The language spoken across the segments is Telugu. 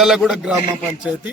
పెద్దలగూడ గ్రామ పంచాయతీ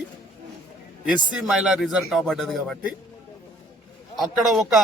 ఎస్సీ మహిళా రిజర్వ్ కాబడ్డది కాబట్టి అక్కడ ఒక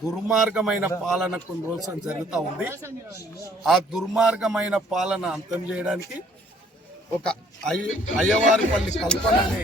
దుర్మార్గమైన పాలన కొన్ని రోజులు జరుగుతూ ఉంది. ఆ దుర్మార్గమైన పాలన అంతం చేయడానికి ఒక అయ్య అయ్యవారిపల్లి కల్పన అనే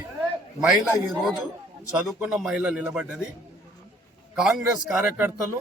మహిళ ఈరోజు చదువుకున్న మహిళ నిలబడ్డది. కాంగ్రెస్ కార్యకర్తలు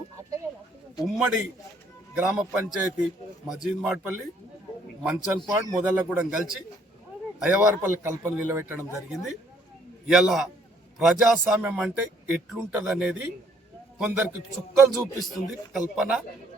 ఉమ్మడి గ్రామ పంచాయతీ మజీద్ మాడ్పల్లి మంచన్పాడ్ మొదలగూడెం కలిసి అయ్యవారిపల్లి కల్పన నిలబెట్టడం జరిగింది. ఇలా ప్రజాస్వామ్యం అంటే ఎట్లుంటుంది అనేది కొందరికి చుక్కలు చూపిస్తుంది కల్పన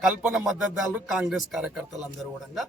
కల్పన మద్దతుదారులు కాంగ్రెస్ కార్యకర్తలు అందరూ కూడా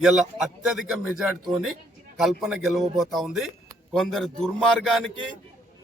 ఇలా అత్యధిక మెజార్టీతోని కల్పన గెలవబోతా ఉంది. కొందరు దుర్మార్గానికి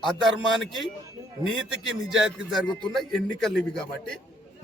అధర్మానికి నీతికి నిజాయితీకి జరుగుతున్న ఎన్నికలు ఇవి కాబట్టి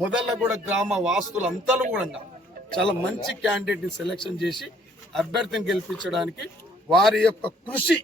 మొదల్లో కూడా గ్రామ వాస్తులంతా కూడా చాలా మంచి క్యాండిడేట్ని సెలెక్షన్ చేసి అభ్యర్థిని గెలిపించడానికి వారి యొక్క కృషి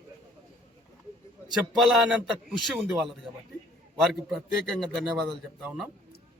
చెప్పలానంత కృషి ఉంది వాళ్ళది కాబట్టి వారికి ప్రత్యేకంగా ధన్యవాదాలు చెప్తా ఉన్నాం.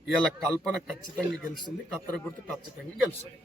ఇలా కల్పన ఖచ్చితంగా గెలుస్తుంది. కత్తెర గుర్తు ఖచ్చితంగా గెలుస్తుంది.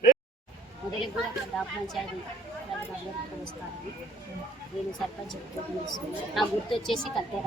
నేను సర్పంచ్ చేస్తున్నాను నా గుర్తు వచ్చేసి కత్తెర.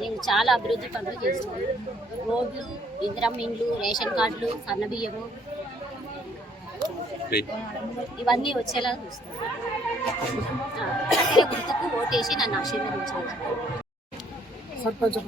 నేను చాలా అభివృద్ధి పనులు చేస్తాను రోడ్లు ఇందిరం ఇండ్లు రేషన్ కార్డులు సన్నబియ్యము ఇవన్నీ వచ్చేలా చూస్తాను ఆ, కత్తెర గుర్తుకు ఓటేసి నన్ను ఆశీర్వదించాలి సర్పంచ్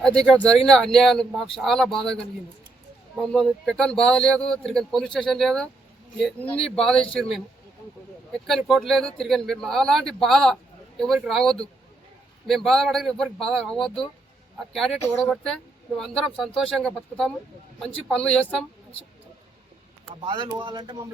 అయితే ఇక్కడ జరిగిన అన్యాయాలు మాకు చాలా బాధ కలిగింది. మమ్మల్ని పెట్టని బాధ లేదు తిరగని పోలీస్ స్టేషన్ లేదు. ఎన్ని బాధ ఇచ్చారు మేము. ఎక్కని కోట్ లేదు తిరగని మేము. అలాంటి బాధ ఎవరికి రావద్దు. మేము బాధపడని ఎవరికి బాధ రావద్దు ఆ క్యాడెట్ ఓడగొడితే మేము అందరం సంతోషంగా బతుకుతాము. మంచి పనులు చేస్తాం.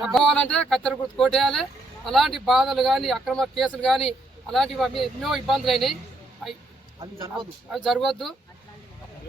అవ్వాలంటే కత్తెర గుర్తు కోటేయాలి. అలాంటి బాధలు కానీ అక్రమ కేసులు కానీ అలాంటివి అవి ఎన్నో ఇబ్బందులు అయినాయి. అవి అవి జరగవద్దు.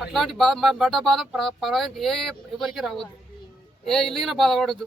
అట్లాంటి బాధ మా బట్ట బాధ ఏ ఎవరికి రావద్దు. ఏ ఇల్లుగిన బాధపడద్దు.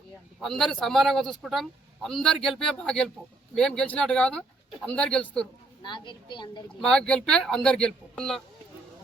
అందరు సమానంగా చూసుకుంటాం. అందరు గెలిపే మా గెలుపు. మేము గెలిచినట్టు కాదు అందరు గెలుస్తారు. నా గెలిపి అందరికీ మాకు గెలిపే అందరు గెలుపు. ఉన్న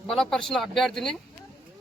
బలపరిచిన అభ్యర్థిని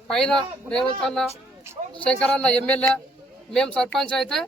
పైన రేవంత్ అన్న శంకర్ అన్న ఎమ్మెల్యే మేము సర్పంచ్ అయితే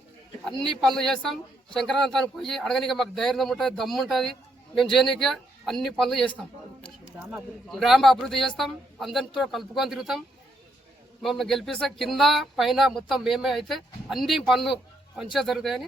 అన్ని పనులు చేస్తాం. శంకరన్న పోయి అడగనికి మాకు ధైర్యం ఉంటుంది దమ్ము ఉంటుంది. మేము చేయడానికి అన్ని పనులు చేస్తాం. గ్రామ అభివృద్ధి చేస్తాం అందరితో కలుపుకొని తిరుగుతాం. మమ్మల్ని గెలిపిస్తే కింద పైన మొత్తం మేమే అయితే అన్ని పనులు మంచిగా జరుగుతాయని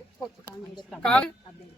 కా-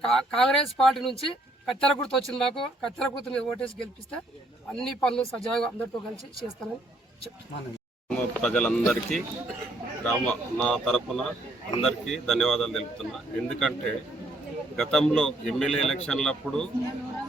కా- కాంగ్రెస్ పార్టీ నుంచి కత్తెర గుర్తు వచ్చింది మాకు. కత్తెర గుర్తు మీద ఓటేసి గెలిపిస్తే అన్ని పనులు సజావుగా అందరితో కలిసి చేస్తానని చెప్తున్నాను. ప్రజలందరికీ గ్రామ నా తరపున అందరికీ ధన్యవాదాలు తెలుపుతున్నా. ఎందుకంటే గతంలో ఎమ్మెల్యే ఎలక్షన్లప్పుడు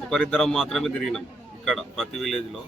ఒకరిద్దరం మాత్రమే తిరిగినాం ఇక్కడ ప్రతి విలేజ్లో.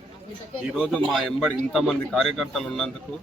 ఈరోజు మా ఎంబడి ఇంతమంది కార్యకర్తలు ఉన్నందుకు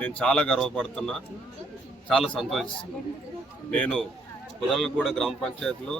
నేను చాలా గర్వపడుతున్నా చాలా సంతోషిస్తున్నాను నేను కుదలగూడ గ్రామ పంచాయతీలో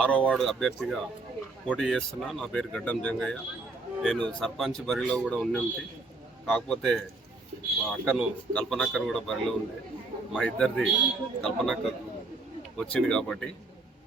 ఆరో వార్డు అభ్యర్థిగా పోటీ చేస్తున్నా. నా పేరు గడ్డం జంగయ్య. నేను సర్పంచ్ బరిలో కూడా ఉండి కాకపోతే మా అక్కను కల్పనక్కను కూడా బరిలో ఉంది మా ఇద్దరిది కల్పనక్క వచ్చింది కాబట్టి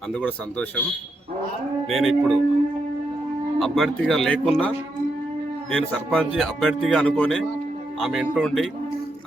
అందు కూడా సంతోషం. నేను ఇప్పుడు అభ్యర్థిగా లేకున్నా నేను సర్పంచ్ అభ్యర్థిగా అనుకొని ఆమె ఇంట్లో ఉండి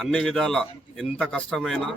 అన్ని విధాల ఎంత కష్టమైనా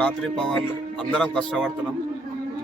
రాత్రి పవర్లు అందరం కష్టపడుతున్నాం.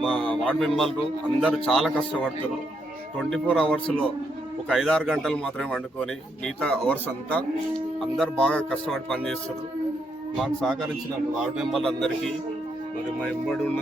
మా వార్డు మెంబర్లు అందరూ చాలా కష్టపడుతున్నారు. ట్వంటీ ఫోర్ అవర్స్లో ఒక ఐదారు గంటలు మాత్రమే వండుకొని మిగతా అవర్స్ అంతా అందరు బాగా కష్టపడి పనిచేస్తారు మాకు సహకరించిన వార్డు మెంబర్లందరికీ మరి మా ఎంబడి ఉన్న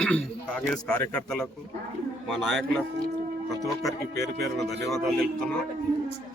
కాంగ్రెస్ కార్యకర్తలకు మా నాయకులకు ప్రతి ఒక్కరికి పేరు పేరున ధన్యవాదాలు తెలుపుతున్నా.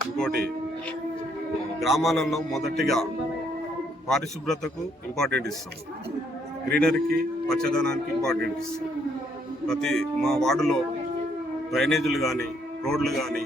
ఇంకోటి గ్రామాలలో మొదటిగా పారిశుభ్రతకు ఇంపార్టెంట్ ఇస్తాం. గ్రీనరీకి పచ్చదనానికి ఇంపార్టెంట్ ఇస్తాం. ప్రతి మా వార్డులో డ్రైనేజీలు కానీ రోడ్లు కానీ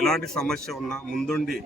ఎలాంటి సమస్య ఉన్నా ముందుండి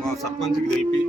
మా సర్పంచ్కి తెలిపి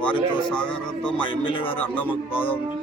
వారితో సహకారంతో మా ఎమ్మెల్యే గారి అండ మాకు బాగా ఉంది.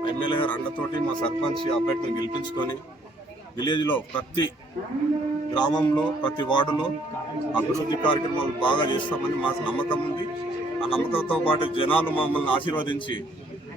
మా ఎమ్మెల్యే గారి అండతోటి మా సర్పంచ్ అభ్యర్థిని గెలిపించుకొని విలేజ్లో ప్రతి గ్రామంలో ప్రతి వార్డులో అభివృద్ధి కార్యక్రమాలు బాగా చేస్తామని మాకు నమ్మకం ఉంది. ఆ నమ్మకంతో పాటు జనాలు మమ్మల్ని ఆశీర్వదించి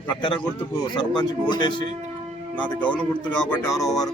కత్తెర గుర్తుకు సర్పంచ్కి ఓటేసి నాది గౌన గుర్తు కాబట్టి ఆరో వారు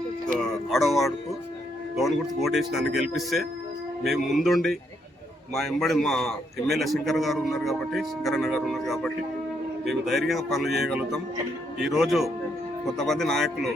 ఆడో గౌన్ గుర్తు ఓటేసి నన్ను గెలిపిస్తే మేము ముందుండి మా ఎంబడి మా ఎమ్మెల్యే శంకర్ గారు ఉన్నారు కాబట్టి శంకరన్న గారు ఉన్నారు కాబట్టి మేము ధైర్యంగా పనులు చేయగలుగుతాం. ఈరోజు కొంతమంది నాయకులు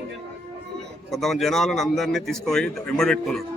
కొంతమంది జనాలను అందరినీ తీసుకుపోయి వెంబడి పెట్టుకున్నాడు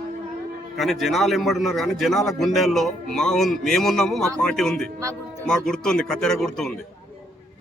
కానీ జనాలు ఎంబడున్నారు కానీ జనాల గుండెల్లో మా ఉన్- మేమున్నాము మా పార్టీ ఉంది. మా గుర్తు మా గుర్తు ఉంది కత్తెర గుర్తు ఉంది.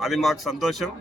అది మాకు సంతోషం.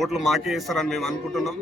ఓట్లు మాకే ఇస్తారని మేము అనుకుంటున్నాం.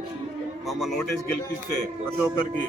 మమ్మల్ని నోటీస్ గెలిపిస్తే ప్రతి ఒక్కరికి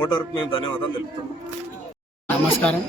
ఓటర్కి మేము ధన్యవాదాలు తెలుపుతున్నాం. నమస్కారం.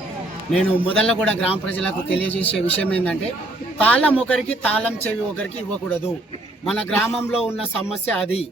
నేను మొదలగూడ గ్రామ ప్రజలకు తెలియజేసే విషయం ఏంటంటే తాళం ఒకరికి తాళం చెవి ఒకరికి ఇవ్వకూడదు. మన గ్రామంలో ఉన్న సమస్య అది.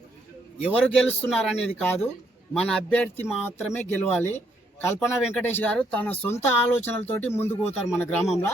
ఎవరు గెలుస్తున్నారనేది కాదు మన అభ్యర్థి మాత్రమే గెలవాలి. కల్పన వెంకటేష్ గారు తన సొంత ఆలోచనలతోటి ముందుకు పోతారు మన గ్రామంలో.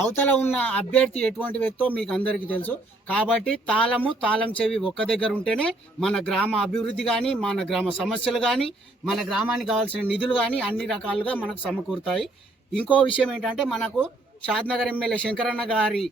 అవతల ఉన్న అభ్యర్థి ఎటువంటి వ్యక్తో మీకు అందరికీ తెలుసు. కాబట్టి తాళము తాళం చెవి ఒక్క దగ్గర ఉంటేనే మన గ్రామ అభివృద్ధి కానీ మన గ్రామ సమస్యలు కానీ మన గ్రామానికి కావాల్సిన నిధులు కానీ అన్ని రకాలుగా మనకు సమకూరుతాయి. ఇంకో విషయం ఏంటంటే మనకు షాద్నగర్ ఎమ్మెల్యే శంకరన్న గారి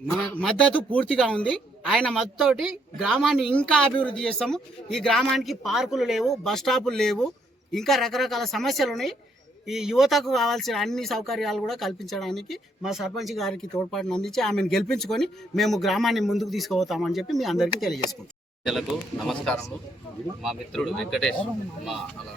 మన మద్దతు పూర్తిగా ఉంది. ఆయన మద్దతుతోటి గ్రామాన్ని ఇంకా అభివృద్ధి చేస్తాము. ఈ గ్రామానికి పార్కులు లేవు బస్ స్టాపులు లేవు. ఇంకా రకరకాల సమస్యలు ఉన్నాయి. ఈ యువతకు కావాల్సిన అన్ని సౌకర్యాలు కూడా కల్పించడానికి మా సర్పంచ్ గారికి తోడ్పాటును అందించి ఆమెను గెలిపించుకొని మేము గ్రామాన్ని ముందుకు తీసుకుపోతామని చెప్పి మీ అందరికీ తెలియజేసుకుంటాం ప్రజలకు నమస్కారము. మా మిత్రుడు వెంకటేష్ మా అలా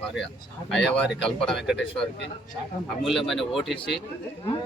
భార్య అయ్యవారి కల్పన వెంకటేశ్వరికి అమూల్యమైన ఓటేసి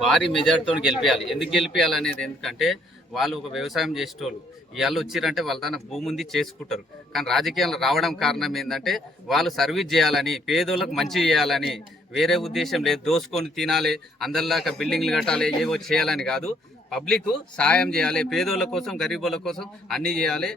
భారీ మెజార్టీతో గెలిపించాలి ఎందుకు గెలిపించాలి అనేది ఎందుకంటే వాళ్ళు ఒక వ్యవసాయం చేసేటోళ్ళు. ఇవాళ వచ్చిరంటే వాళ్ళ తన భూమి ఉంది చేసుకుంటారు. కానీ రాజకీయాలు రావడం కారణం ఏంటంటే వాళ్ళు సర్వీస్ చేయాలని పేదోళ్ళకు మంచి చేయాలని వేరే ఉద్దేశం లేదు. దోసుకొని తినాలి అందరిలాగా బిల్డింగ్లు కట్టాలి ఏవో చేయాలని కాదు. పబ్లిక్ సాయం చేయాలి పేదోళ్ళ కోసం గరీబుల కోసం అన్ని చేయాలి.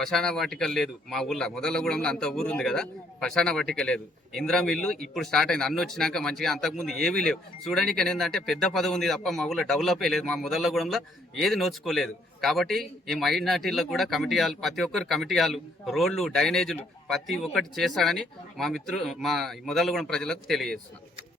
శ్మశాన వాటిక లేదు. మా ఊళ్ళో మొదలగూడెంలో అంత ఊరు ఉంది కదా శ్మశాన వాటిక లేదు. ఇంద్రం ఇల్లు ఇప్పుడు స్టార్ట్ అయింది. అన్ని వచ్చినాక మంచిగా అంతకుముందు ఏవీ లేవు. చూడడానికి ఏంటంటే పెద్ద పదవి ఉంది తప్ప మా ఊర్లో డెవలప్ లేదు మా మొదలగూడెంలో ఏది నోచుకోలేదు. కాబట్టి ఈ మైనార్టీలకు కూడా కమిటీ ప్రతి ఒక్కరు కమిటీ రోడ్లు డ్రైనేజీలు ప్రతి ఒక్కటి చేస్తాడని మా మిత్రులు మా మొదలగూడెం ప్రజలకు తెలియజేస్తున్నాను